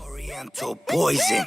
Oriental poison.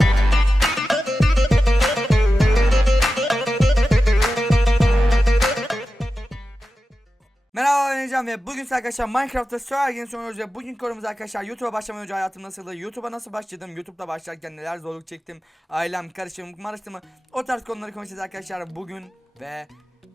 Merhaba ben Ecem ve bugün size arkadaşlar Minecraft'ta Games oynuyoruz ve bugün konumuz arkadaşlar YouTube'a başlamadan önce hayatım nasıldı? YouTube'a nasıl başladım? YouTube'da başlarken neler zorluk çektim? Ailem, kardeşim, maraştımı o tarz konuları konuşacağız arkadaşlar bugün ve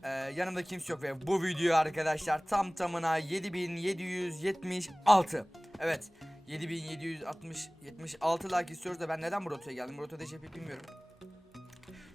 e, yanımda kimse yok ve bu video arkadaşlar tam tamına 7776 Evet 7760 76 like istiyoruz da ben neden bu rotaya geldim? Bu rotada hiç bilmiyorum.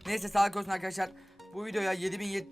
Neyse sağlık olsun arkadaşlar. Bu videoya 7000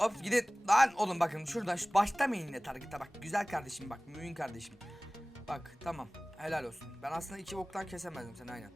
Hop gidin lan oğlum bakın şuradan şu başlamayın yine targete bak güzel kardeşim bak mühim kardeşim. Bak tamam helal olsun. Ben aslında iki oktan kesemezdim seni aynen.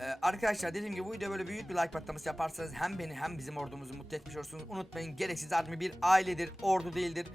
Ee, arkadaşlar dediğim gibi bu video böyle büyük bir like patlaması yaparsanız hem beni hem bizim ordumuzu mutlu etmiş olursunuz. Unutmayın gereksiz army bir ailedir, ordu değildir.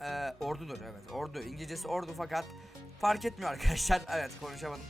Ee, ordudur evet ordu. İngilizcesi ordu fakat fark etmiyor arkadaşlar. Evet konuşamadım.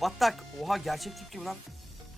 Battak. Oha gerçek tip gibi lan.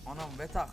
Anam betak.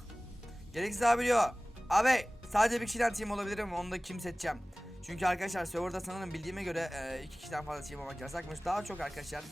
Gereksiz abi diyor. Abi sadece bir kişiden team olabilirim onu da kim seçeceğim. Çünkü arkadaşlar serverda sanırım bildiğime göre e, iki kişiden fazla team olmak yasakmış. Daha çok arkadaşlar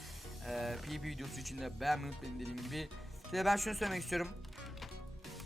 e, PvP videosu için de beğenmeyi unutmayın dediğim gibi. Size ben şunu söylemek istiyorum.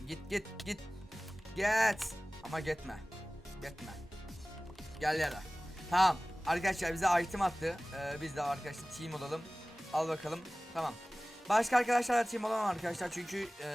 Git git git. Git. Ama gitme. Gitme. Gel ya da. Tamam. Arkadaşlar bize item attı. E, biz de arkadaşlar team olalım. Al bakalım. Tamam. Başka arkadaşlarla team olamam arkadaşlar çünkü e,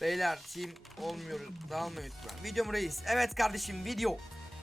Beyler team olmuyoruz. Dağılmayın lütfen. Videom reis. Evet kardeşim video.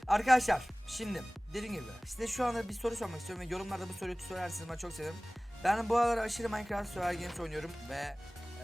Arkadaşlar şimdi dediğim gibi size şu anda bir soru sormak istiyorum ve yorumlarda bu soruyu sorarsınız ben çok severim. Ben bu aralar aşırı Minecraft Survival Games oynuyorum ve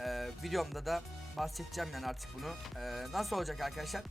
e, videomda da bahsedeceğim yani artık bunu. E, nasıl olacak arkadaşlar?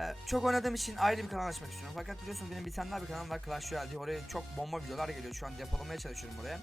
E, çok oynadığım için ayrı bir kanal açmak istiyorum. Fakat biliyorsunuz benim bir tane daha bir kanalım var Clash Royale diye. Oraya çok bomba videolar geliyor. Şu an depolamaya çalışıyorum oraya.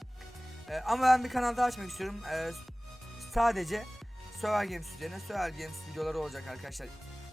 E, ama ben bir kanal daha açmak istiyorum. E, sadece Survival Games üzerine Survival Games videoları olacak arkadaşlar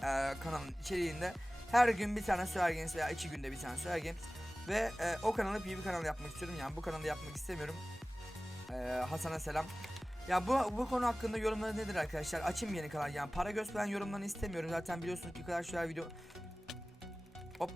ee, kanalın içeriğinde. Her gün bir tane Survival Games veya iki günde bir tane Survival Games ve e, o kanalı PvP kanalı yapmak istiyorum. Yani bu kanalı yapmak istemiyorum. Ee, Hasan'a selam. Ya bu bu konu hakkında yorumları nedir arkadaşlar? Açayım yeni kanal. Yani para gösteren yorumlarını istemiyorum. Zaten biliyorsunuz ki kadar video Hop.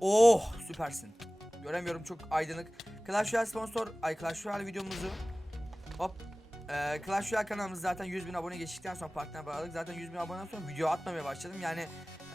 Oh, süpersin. Göremiyorum çok aydınlık. Clash Royale sponsor, ay Clash Royale videomuzu Hop ee, Clash Royale kanalımız zaten 100 bin abone geçtikten sonra partner bağladık. Zaten 100 bin aboneden sonra video atmamaya başladım. Yani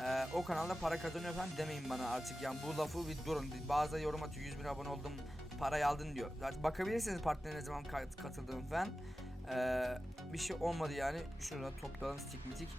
e, o kanalda para kazanıyor falan demeyin bana artık. Yani bu lafı bir durun. Bazı yorum atıyor 100 bin abone oldum parayı aldın diyor. Zaten bakabilirsiniz partnere ne zaman kat- katıldığım falan. Ee, bir şey olmadı yani. Şurada toplayalım stick.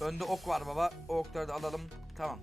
Önde ok var baba. O okları da alalım. Tamam.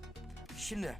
Şimdi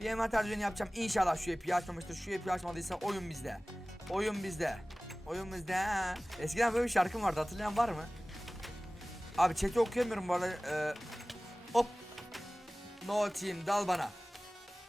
bir envanter düzeni yapacağım. İnşallah şu yapıyı açmamıştır. Şu yapıyı açmadıysa oyun bizde. Oyun bizde. Oyun bizde. Eskiden böyle bir şarkım vardı hatırlayan var mı? Abi chat'i okuyamıyorum bu arada. Ee, hop. No team dal bana.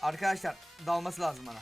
Arkadaşlar dalması lazım bana.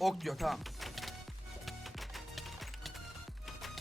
Ok diyor tamam.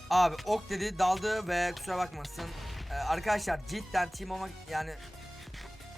Abi ok dedi daldı ve kusura bakmasın. Ee, arkadaşlar cidden team olmak yani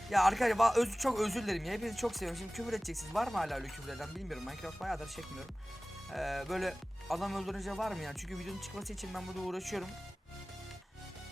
ya arkadaşlar va- öz, çok özür dilerim ya hepinizi çok seviyorum. Şimdi küfür edeceksiniz. Var mı hala öyle küfür eden bilmiyorum. Minecraft bayağıdır çekmiyorum. Ee, böyle adam öldürünce var mı yani? Çünkü videonun çıkması için ben burada uğraşıyorum.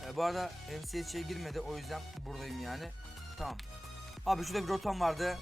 Ee, bu arada MCH'ye girmedi o yüzden buradayım yani. Tamam. Abi şurada bir rotam vardı.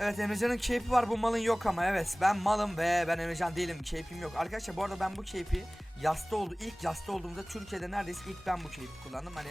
Evet Emrecan'ın keyfi var bu malın yok ama evet ben malım ve ben Emrecan değilim keyfim yok. Arkadaşlar bu arada ben bu keyfi yasta oldu ilk yasta olduğumda Türkiye'de neredeyse ilk ben bu keyfi kullandım. Hani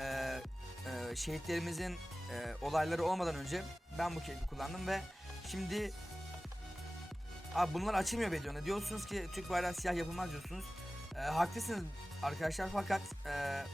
e, e, şehitlerimizin e, olayları olmadan önce ben bu keyfi kullandım ve şimdi Abi bunlar açılmıyor videoda. Diyorsunuz ki Türk bayrağı siyah yapılmaz diyorsunuz. E, haklısınız arkadaşlar fakat e,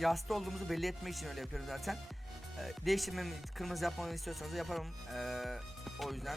yasta olduğumuzu belli etmek için öyle yapıyorum zaten. E, değiştirmemi, kırmızı yapmamı istiyorsanız yaparım. E, o yüzden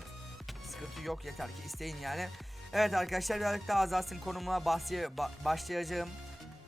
sıkıntı yok yeter ki isteyin yani. Evet arkadaşlar birazcık daha azalsın konuma bahsiye, ba- başlayacağım.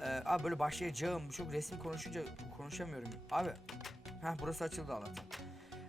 E, abi böyle başlayacağım. Çok resmi konuşunca konuşamıyorum. Abi. Heh burası açıldı Allah'tan.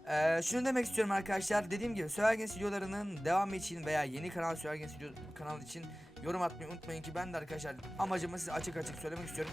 Ee, şunu demek istiyorum arkadaşlar. Dediğim gibi Survival videolarının devamı için veya yeni kanal Survival video kanal için yorum atmayı unutmayın ki ben de arkadaşlar amacımı size açık açık söylemek istiyorum.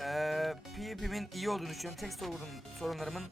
Ee, PvP'min iyi olduğunu düşünüyorum. Tek sorun, sorunlarımın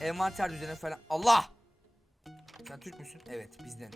envanter düzeni falan. Allah! Sen Türk müsün? Evet bizden.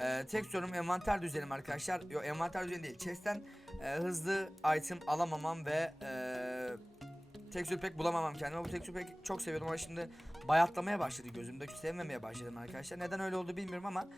Ee, tek sorunum envanter düzenim arkadaşlar. Yok envanter düzeni değil. Chest'ten e, hızlı item alamamam ve e, tekstür pek bulamamam kendime. Bu tekstür pek çok seviyordum ama şimdi bayatlamaya başladı gözümde. Sevmemeye başladım arkadaşlar. Neden öyle oldu bilmiyorum ama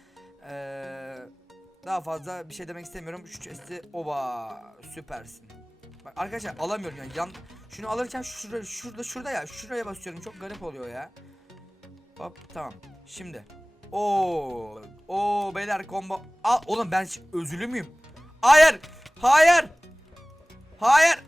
eee Daha fazla bir şey demek istemiyorum. Şu chest'i oba süpersin. Bak arkadaşlar alamıyorum yani. Yan şunu alırken şurada şurada şurada ya şuraya basıyorum. Çok garip oluyor ya. Hop tamam. Şimdi. Oo, o beyler combo. Al oğlum ben özürlü müyüm? Hayır. Hayır. Hayır.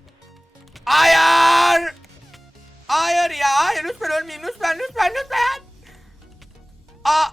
Hayır. Hayır ya. Hayır lütfen ölmeyeyim lütfen lütfen lütfen. Aa.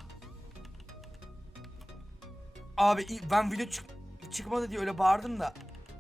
Abi ben video çık çıkmadı diye öyle bağırdım da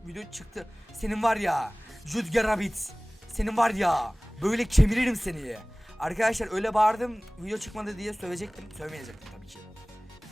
video çıktı. Senin var ya Judge Rabbit. Senin var ya böyle kemiririm seni. Arkadaşlar öyle bağırdım video çıkmadı diye sövecektim. Sövmeyecektim tabii ki.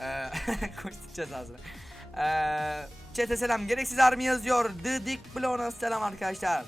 Eee koşturacağız ağzına. Eee Chat'e selam. Gereksiz army yazıyor. The Dick Blow'una selam arkadaşlar.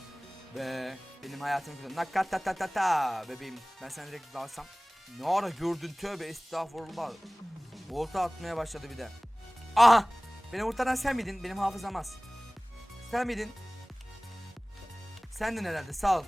Ve benim hayatım kurdu. Nakatatata bebeğim. Ben sana direkt dalsam. Ne ara gördün tövbe estağfurullah. Volta atmaya başladı bir de. Aha! Beni kurtaran sen miydin? Benim hafızam az. Sen miydin? Sendin herhalde sağ ol.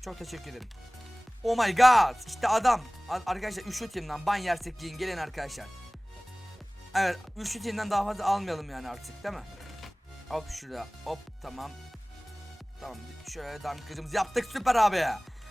Çok teşekkür ederim. Oh my god! İşte adam. Ar- Arkadaşlar üçlü team'den ban yersek yiyin gelin arkadaşlar. Evet üçlü team'den daha fazla almayalım yani artık değil mi? Hop şurada hop tamam. Tamam şöyle damkacımızı yaptık süper abi.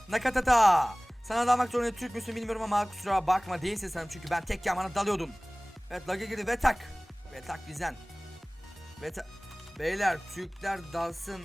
Nakatata. Sana dalmak zorunda Türk müsün bilmiyorum ama kusura bakma değilsin sanırım çünkü ben tek yamana dalıyordum. Evet lag'a girdi ve tak. Ve tak bizden. Ve ta- Beyler Türkler dalsın.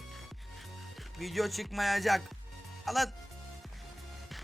Video çıkmayacak. Alın.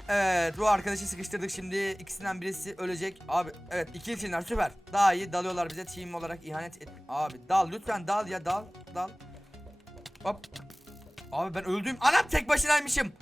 Evet bu arkadaşı sıkıştırdık şimdi. İkisinden birisi ölecek. Abi evet ikili teamler süper. Daha iyi dalıyorlar bize. Team olarak ihanet et abi dal lütfen dal ya dal dal. Hop. Abi ben öldüm. Anam tek başınaymışım.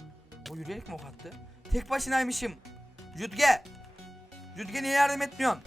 O yürüyerek mi ok attı? Tek başınaymışım. Jütge. Jütge niye yardım etmiyorsun?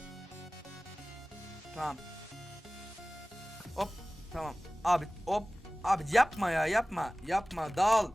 Tamam. Hop tamam. Abi hop abi yapma ya yapma yapma dal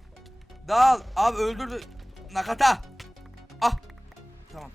dal abi öldürdü Nakata. Ah. Tamam.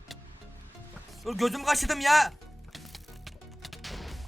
Dur gözüm kaşıdım ya.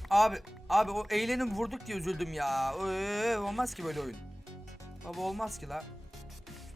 Abi abi o eğlenim vurduk diye üzüldüm ya. Ee, olmaz ki böyle oyun. Baba olmaz ki la.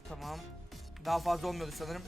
Tamam. Daha fazla olmuyordu sanırım.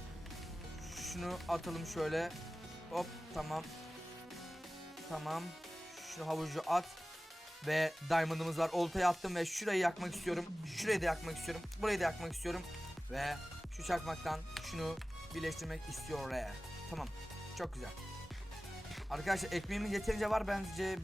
Şunu atalım şöyle. Hop tamam. Tamam. Şu havucu at. Ve diamond'ımız var. Oltaya attım ve şurayı yakmak istiyorum. Şurayı da yakmak istiyorum. Burayı da yakmak istiyorum. Ve şu çakmaktan şunu birleştirmek istiyor oraya. Tamam. Çok güzel. Arkadaşlar ekmeğimiz yeterince var bence.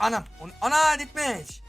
Anam. on- Ana gitmiş.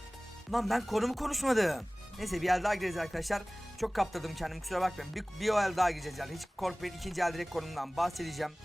Lan ben konumu konuşmadım. Neyse bir el daha gireceğiz arkadaşlar. Çok kaptırdım kendimi kusura bakmayın. Bir, bir o el daha gireceğiz yani. Hiç korkmayın. ikinci el direkt konumdan bahsedeceğim.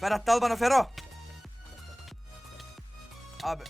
Ferhat dal bana Fero. Abi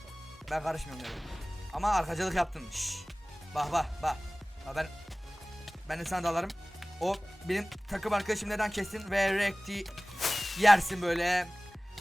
ben karışmıyorum yani. Ama arkacılık yaptın. Şşş. Bak bak bak. Bak ben ben de sana dalarım. O benim takım arkadaşım neden kestin ve rekti yersin böyle.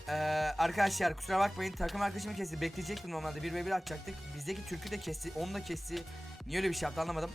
Ee, arkadaşlar kusura bakmayın takım arkadaşımı kesti. Bekleyecektim normalde 1 ve 1 atacaktık. Bizdeki Türk'ü de kesti. Onu da kesti. Niye öyle bir şey yaptı anlamadım.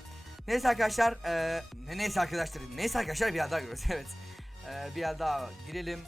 Neyse arkadaşlar. ee, ne neyse arkadaşlar. Neyse arkadaşlar bir daha görüyoruz. evet. Ee, bir yer daha girelim.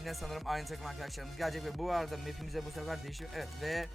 Yine sanırım aynı takım arkadaşlarımız gelecek ve bu arada map'imize bu sefer değişim. Evet ve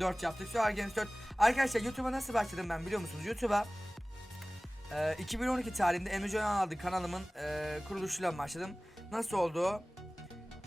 4 yaptık. Şu Games 4. Arkadaşlar YouTube'a nasıl başladım ben biliyor musunuz? YouTube'a ee, 2012 tarihinde Emre Can adlı kanalımın e, kuruluşuyla başladım. Nasıl oldu?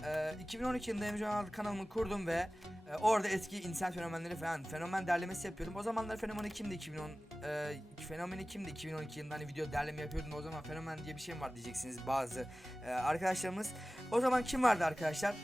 Ee, 2012 yılında Emre Can adlı kanalımı kurdum ve e, orada eski insan fenomenleri falan fenomen derlemesi yapıyordum. O zamanlar fenomeni kimdi 2010? E, fenomeni kimdi 2012 yılında hani video derleme yapıyordum. O zaman fenomen diye bir şey mi var diyeceksiniz bazı e, arkadaşlarımız. O zaman kim vardı arkadaşlar?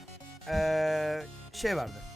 Ee, şey vardı.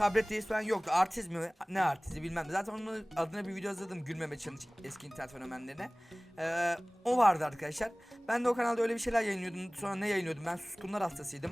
Tabletteyiz falan yoktu. Artist mi? Ne artisti bilmem. Zaten onun adına bir video hazırladım gülmeme challenge eski internet fenomenlerine. Ee, o vardı arkadaşlar. Ben de o kanalda öyle bir şeyler yayınlıyordum. Sonra ne yayınlıyordum? Ben suskunlar hastasıydım.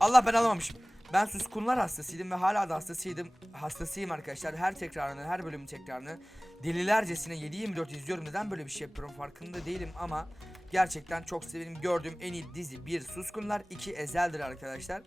Allah ben alamamışım. Ben suskunlar hastasıydım ve hala da hastasıydım. Hastasıyım arkadaşlar. Her tekrarını, her bölümün tekrarını delilercesine 7-24 izliyorum. Neden böyle bir şey yapıyorum farkında değilim ama gerçekten çok severim. Gördüğüm en iyi dizi 1 Suskunlar, 2 Ezel'dir arkadaşlar.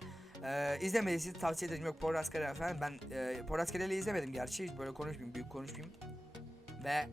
Ee, izlemediyseniz tavsiye ederim. Yok Poyraz Karayel falan. Ben e, Poyraz Karayel'i izlemedim gerçi. Böyle konuşmayayım, büyük konuşmayayım. Ve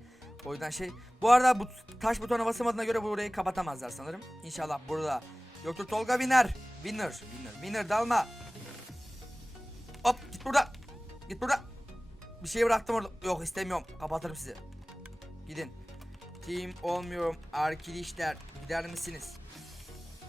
o yüzden şey. Bu arada bu taş butona basamadığına göre burayı kapatamazlar sanırım. İnşallah burada. Yoktur Tolga Winner. Winner. Winner. Winner dalma. Hop git burada. Git burada. Bir şey bıraktım orada. Yok istemiyorum. Kapatırım sizi. Gidin. Team olmuyorum. Arkadaşlar gider misiniz?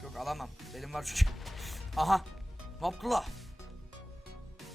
Yok alamam. Benim var çünkü. Aha. Yaptılar?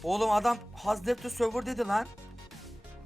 Oğlum adam Hazreti server dedi lan.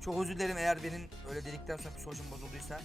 Çok özür dilerim eğer benim öyle dedikten sonra psikolojim bozulduysa.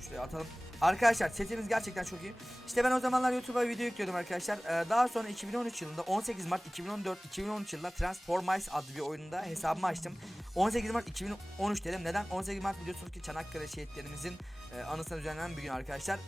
Şuraya atalım. Arkadaşlar setimiz gerçekten çok iyi. İşte ben o zamanlar YouTube'a video yüklüyordum arkadaşlar. Ee, daha sonra 2013 yılında 18 Mart 2014 2013 yılında Transformice adlı bir oyunda hesabımı açtım. 18 Mart 2013 dedim. Neden? 18 Mart biliyorsunuz ki Çanakkale şehitlerimizin e, anısına düzenlenen bir gün arkadaşlar.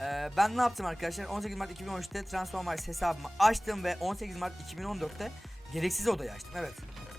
Ee, ben ne yaptım arkadaşlar? 18 Mart 2013'te Transformice hesabımı açtım ve 18 Mart 2014'te gereksiz odayı açtım. Evet.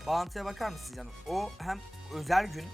Bağlantıya bakar mısınız canım? O hem özel gün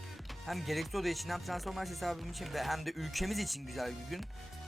hem gereksiz oda için hem Transformers hesabım için ve hem de ülkemiz için güzel bir gün.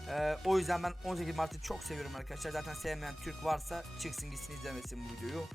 Ee, o yüzden ben 18 Mart'ı çok seviyorum arkadaşlar. Zaten sevmeyen Türk varsa çıksın gitsin izlemesin bu videoyu.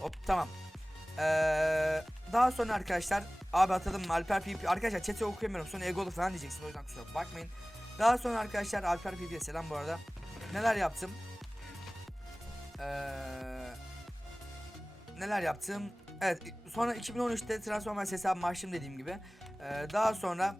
Hop tamam. Ee, daha sonra arkadaşlar abi atalım mı Alper PP arkadaşlar chat'i okuyamıyorum sonra egolu falan diyeceksin o yüzden kusura bakmayın. Daha sonra arkadaşlar Alper PP'ye selam bu arada. Neler yaptım? Ee, neler yaptım? Evet sonra 2013'te Transformers hesabımı açtım dediğim gibi. Ee, daha sonra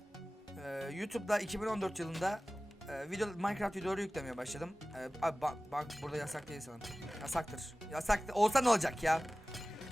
e, YouTube'da 2014 yılında e, video Minecraft videoları yüklemeye başladım. Ee, abi bak, bak burada yasak değil sanırım. Yasaktır. Yasak olsa ne olacak ya?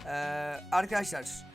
Ee, arkadaşlar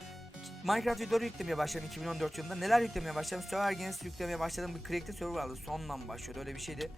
Minecraft videoları yüklemeye başladım 2014 yılında. Neler yüklemeye başladım? Server Games yüklemeye başladım. Bir Crack'te server vardı. Sondan başlıyordu. Öyle bir şeydi.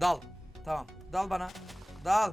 Dal. Tamam. Dal bana. Dal.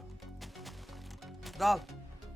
Dal.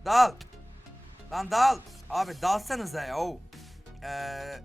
Dal. Lan dal. Abi dalsanıza ya. Oh. Ee,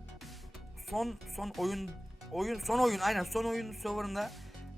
son son oyun oyun son oyun aynen son oyun serverında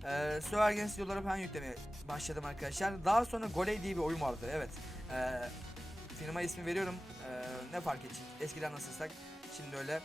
e, Server Games videoları falan yüklemeye başladım arkadaşlar. Daha sonra Goley diye bir oyun vardı. Evet. E, firma ismi veriyorum. E, ne fark edecek? Eskiden nasılsak şimdi öyle.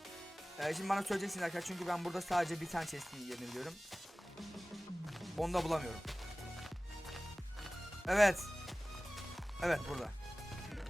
E, şimdi bana söyleyeceksiniz arkadaşlar çünkü ben burada sadece bir tane chest'in yerini biliyorum. Onu da bulamıyorum. Evet. Evet burada.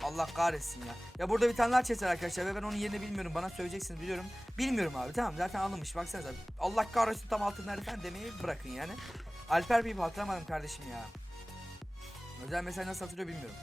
Allah kahretsin ya. Ya burada bir tane daha chest var arkadaşlar ve ben onun yerini bilmiyorum. Bana söyleyeceksiniz biliyorum. Bilmiyorum abi tamam zaten alınmış baksanıza. Allah kahretsin tam altın nerede falan demeyi bırakın yani. Alper Bey'i hatırlamadım kardeşim ya. Özel mesaj nasıl hatırlıyor bilmiyorum.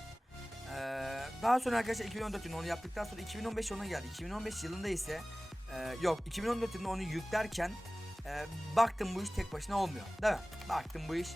Ee, daha sonra arkadaşlar 2014 yılında onu yaptıktan sonra 2015 yılına geldi. 2015 yılında ise e, yok 2014 yılında onu yüklerken e, baktım bu iş tek başına olmuyor. Değil mi? Baktım bu iş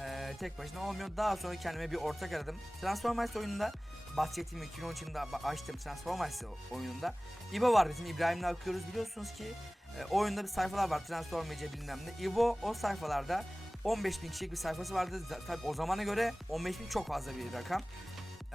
e, tek başına olmuyor. Daha sonra kendime bir ortak aradım. Transformers oyununda bahsettiğim 2013 yılında açtığım Transformers oyununda İbo var bizim İbrahim'le akıyoruz biliyorsunuz ki e, oyunda bir sayfalar var Transformers bilmem ne. İbo o sayfalarda 15 bin kişilik bir sayfası vardı. Tabi o zamana göre 15 bin çok fazla bir rakam.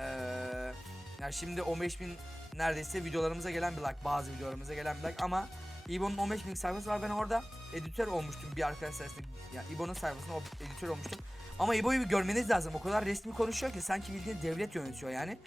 Ee, yani şimdi 15 bin neredeyse videolarımıza gelen bir like bazı videolarımıza gelen bir like ama İbo'nun 15 bin sayfası var. Ben orada editör olmuştum bir arkadaş sayesinde. Yani İbo'nun sayfasında editör olmuştum. Ama İbo'yu bir görmeniz lazım. O kadar resmi konuşuyor ki sanki bildiğin devlet yönetiyor yani.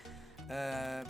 Ee,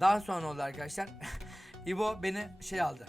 daha sonra oldu arkadaşlar. İbo beni şey aldı.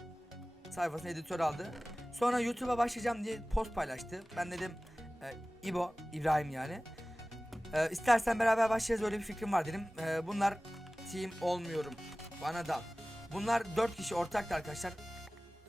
Sayfasına editör aldı. Sonra YouTube'a başlayacağım diye post paylaştı. Ben dedim e, İbo İbrahim yani ee, istersen beraber başlayacağız öyle bir fikrim var dedim. Ee, bunlar team olmuyorum. Bana dal. Bunlar 4 kişi ortaktı arkadaşlar.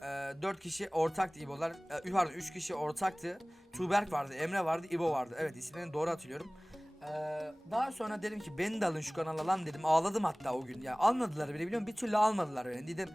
Ee, 4 kişi ortaktı İbo'lar. Ee, pardon 3 kişi ortaktı. Tuğberk vardı, Emre vardı, İbo vardı. Evet isimlerini doğru hatırlıyorum. Ee, daha sonra dedim ki beni de alın şu kanala lan dedim. Ağladım hatta o gün ya. Almadılar beni biliyorum. Bir türlü almadılar beni. Dedim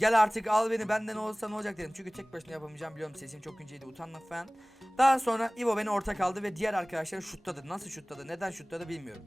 gel artık al beni benden olsa ne olacak dedim. Çünkü tek başına yapamayacağım biliyorum sesim çok inceydi utanma falan. Daha sonra İbo beni ortak aldı ve diğer arkadaşları şutladı. Nasıl şutladı, neden şutladı bilmiyorum.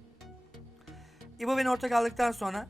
İbo beni ortak aldıktan sonra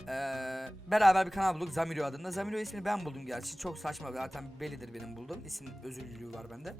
eee, beraber bir kanal bulduk Zamirio adında. Zamirio ismini ben buldum gerçi. Çok saçma zaten bellidir benim bulduğum. İsim özürlülüğü var bende.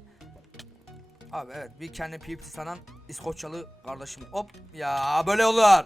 Abi evet bir kendi PvP sanan İskoçyalı kardeşim. Hop ya böyle olur.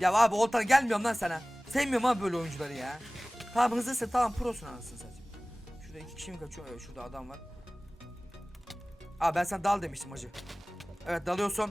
Ya abi oltana gelmiyorum lan sana. Sevmiyorum abi böyle oyuncuları ya. Tamam hızlısın tamam prosun anasını satayım. Şurada iki kişi mi kaçıyor? Evet şurada adam var. Aa ben sana dal demiştim hacı. Evet dalıyorsun.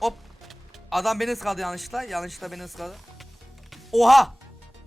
Hop. Adam beni ıskaladı yanlışlıkla. Yanlışlıkla beni ıskaladı. Oha.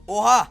Oha.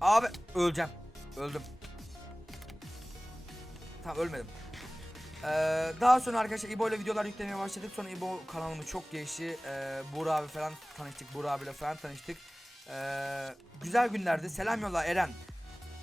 Abi öleceğim. Öldüm. Tamam ölmedim. Ee, daha sonra arkadaşlar İbo ile videolar yüklemeye başladık. Sonra İbo kanalımız çok gelişti. Ee, Buğra abi falan tanıştık. Buğra abiyle falan tanıştık. Ee, güzel günlerdi. Selam yolla Eren.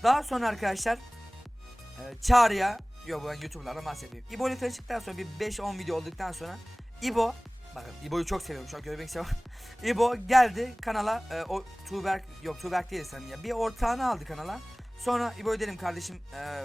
Daha sonra arkadaşlar e, Çağrı'ya Yok ben YouTube'lardan bahsetmeyeyim. İbo ile tanıştıktan sonra bir 5-10 video olduktan sonra İbo Bakın İbo'yu çok seviyorum şu an görmek istiyorum. İbo geldi kanala e, o Tuğberk yok Tuğberk değil sanırım ya bir ortağını aldı kanala. Sonra İbo'ya dedim kardeşim e,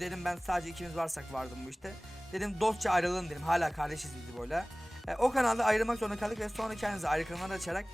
dedim ben sadece ikimiz varsak vardım bu işte. Dedim dostça ayrılalım dedim. Hala kardeşiz biz böyle. E, o kanalda ayrılmak zorunda kaldık ve sonra kendimize ayrı kanallar açarak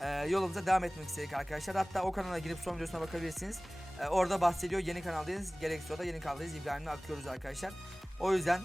e, yolumuza devam etmek istedik arkadaşlar. Hatta o kanala girip son videosuna bakabilirsiniz. E, orada bahsediyor yeni kanaldayız. Gerekse o da yeni kanaldayız. İbrahim'le akıyoruz arkadaşlar. O yüzden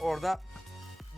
orada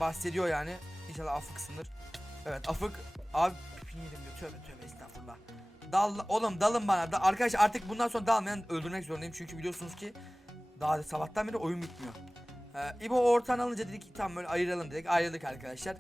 bahsediyor yani. İnşallah affı kısımdır. Evet afık abi pipini yedim diyor. Tövbe tövbe estağfurullah. Dal oğlum dalın bana. Da, arkadaşlar artık bundan sonra dalmayan öldürmek zorundayım. Çünkü biliyorsunuz ki daha sabahtan beri oyun bitmiyor. Ee, İbo ortadan alınca dedik ki tamam böyle ayıralım dedik. Ayrıldık arkadaşlar.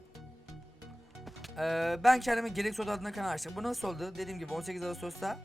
Ee, ben kendime Gereksiz Oda adına kanal açtım. Bu nasıl oldu? Dediğim gibi 18 Ağustos'ta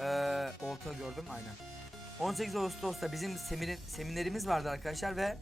ee, Olta gördüm aynen. 18 Ağustos'ta bizim seminer, seminerimiz vardı arkadaşlar ve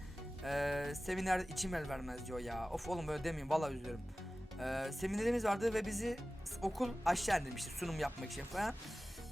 ee, seminerde içim el vermez diyor ya. Of oğlum böyle demeyin vallahi üzülüyorum. Ee, seminerimiz vardı ve bizi okul aşağı indirmişti sunum yapmak için falan.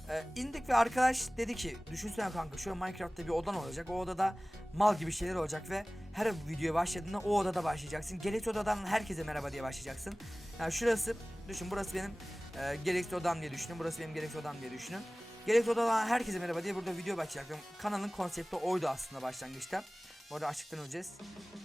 Ee, indik ve arkadaş dedi ki düşünsene kanka şu an Minecraft'ta bir odan olacak. O odada mal gibi şeyler olacak ve her videoya başladığında o odada başlayacaksın. Gereksiz odadan herkese merhaba diye başlayacaksın. Yani şurası düşün burası benim e, gereksiz odam diye düşünün. Burası benim gereksiz odam diye düşünün. Gereksiz odadan herkese merhaba diye burada video başlayacaktım. Kanalın konsepti oydu aslında başlangıçta. Bu arada açlıktan öleceğiz.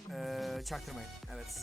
Ee, çaktırmayın. Evet.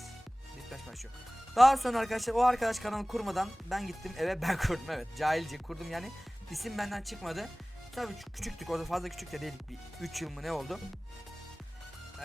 Dispatch başlıyor. Daha sonra arkadaşlar o arkadaş kanalı kurmadan ben gittim eve ben kurdum evet. Cahilce kurdum yani. İsim benden çıkmadı. Tabii kü- küçüktük orada fazla küçük de değildik bir 3 yıl mı ne oldu.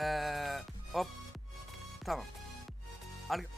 Ee, hop. Tamam.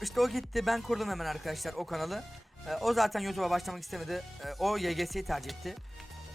İşte o gitti ben kurdum hemen arkadaşlar o kanalı. Ee, o zaten YouTube'a başlamak istemedi. Ee, o YGS'yi tercih etti.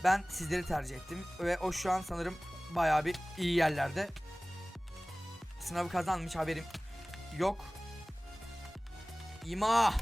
Ben sizleri tercih ettim ve o şu an sanırım bayağı bir iyi yerlerde. Sınavı kazanmış haberim yok. İma.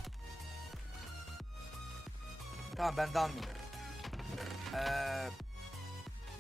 Tamam ben dalmayayım. Ee,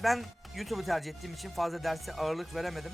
ben YouTube'u tercih ettiğim için fazla derse ağırlık veremedim.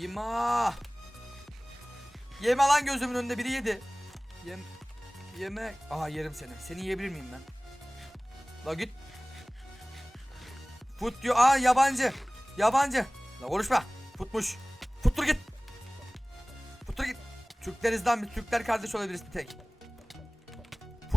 İma. Yeme lan gözümün önünde biri yedi. Yem yeme. Aha yerim seni. Seni yiyebilir miyim ben? La git. Fut diyor. Aa yabancı. Yabancı. La konuşma. Futmuş. Futtur git. Futtur git. Türkleriz lan biz. Türkler kardeş olabiliriz bir tek.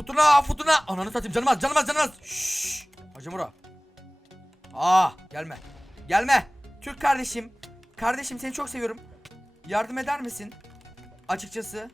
Futuna futuna. Ananı satayım canım az canım az canım az. Şşş. Hacı Muro. Aa gelme. Gelme. Türk kardeşim. Kardeşim seni çok seviyorum. Yardım eder misin? Açıkçası.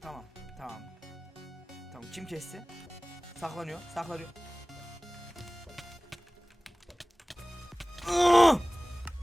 Tamam tamam. Tamam kim kesti? Saklanıyor saklanıyor.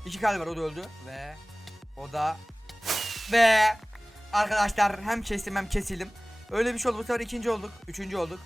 İki kalp var o da öldü ve o da ve arkadaşlar hem kestim hem kesildim. Öyle bir şey oldu. Bu sefer ikinci olduk. Üçüncü olduk.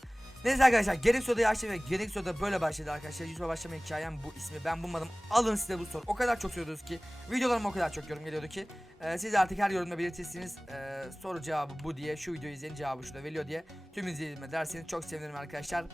Neyse arkadaşlar Gerek Soda'yı açtım ve Gerek Soda böyle başladı arkadaşlar. YouTube'a başlama hikayem bu ismi ben bulmadım. Alın size bu soru. O kadar çok seviyordunuz ki. Videolarıma o kadar çok yorum geliyordu ki. e, siz artık her yorumda belirtirsiniz. e, soru cevabı bu diye. Şu videoyu izleyin cevabı şurada veriyor diye. Tüm izleyicilerime derseniz çok sevinirim arkadaşlar.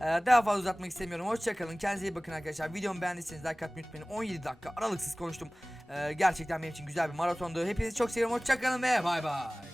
Ee, daha fazla uzatmak istemiyorum. Hoşçakalın. Kendinize iyi bakın arkadaşlar. Videomu beğendiyseniz like atmayı unutmayın. 17 dakika aralıksız konuştum. Ee, gerçekten benim için güzel bir maratondu. Hepinizi çok seviyorum. Hoşçakalın ve bay bay.